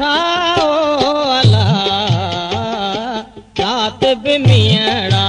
الا رات به ميهڙا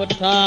اٺا.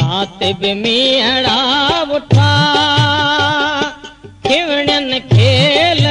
رات به ميهڙا اٺا. کوڻن کيل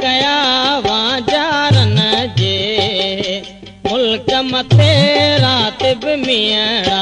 ڪيا واجارن جي. ملڪ مٿي رات به ميهڙا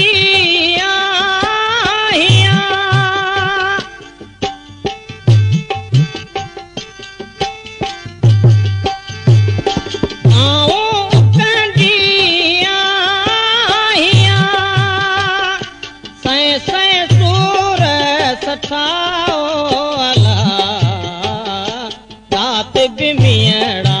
رات به ميهڙا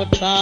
اٺا.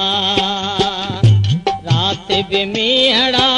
رات به ميهڙا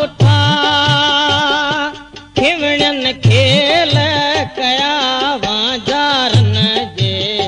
اٺا. کوڻن کيل ڪيا واجارن جي.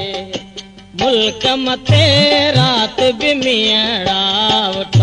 ملڪ مٿي رات به ميهڙا اٺا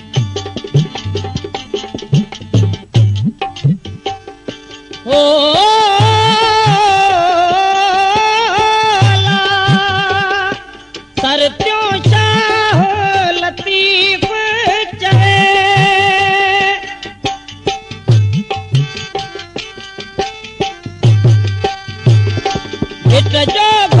لطيف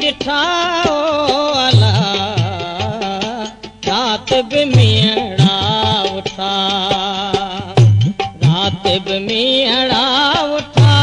ڏٺائو الا. رات به ميهڙا اٺا. رات به ميهڙا اٺا.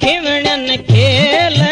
کوڻن کيل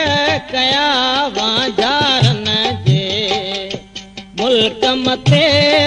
ڪيا واجارن جي. ملڪ مٿي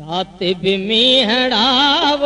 رات به ميهڙا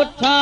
اٺا